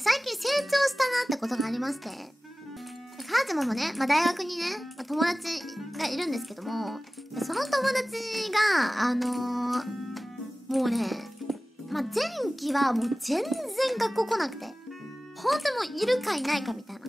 最近成長したなってことがありまして、カーチマもね、まあ、大学にね、まあ、友達がいるんですけども、その友達が、あのー、もうね、まあ、前期はもう全然学校来なくて、ほんともういるかいないかみたいな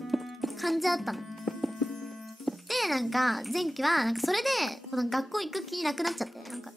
感じだったの。で、なんか、前期は、なんかそれで、この学校行く気なくなっちゃって、なんか、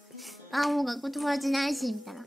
ああ、もう学校友達いないし、みたいな。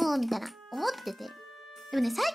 もう、みたいな、思ってて。でもね、最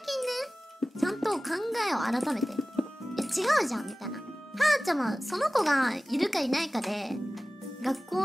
近ね、ちゃんと考えを改めて、いや、違うじゃん、みたいな。はーちゃんは、その子がいるかいないかで、学校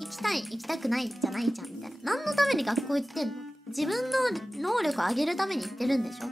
行きたい、行きたくないじゃないじゃん、みたいな。何のために学校行ってんの自分の能力を上げるために行ってるんでしょ？っ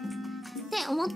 て思って。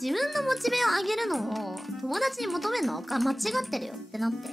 自分のモチベを上げるのを友達に求めるのは間違ってるよってなって。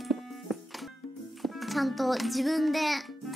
ちゃんと自分で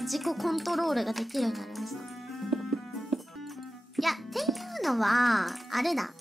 自己コントロールができるようになりました。のは、あれだ。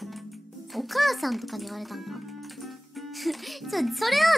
お母さんとかに言われたんか？そそれ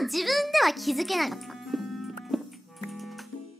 を自分では気づけなかった。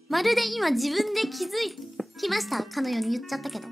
まるで今自分で気づきましたかのように言っちゃったけど。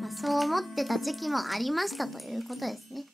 まあ、そう思ってた時期もありましたということですね。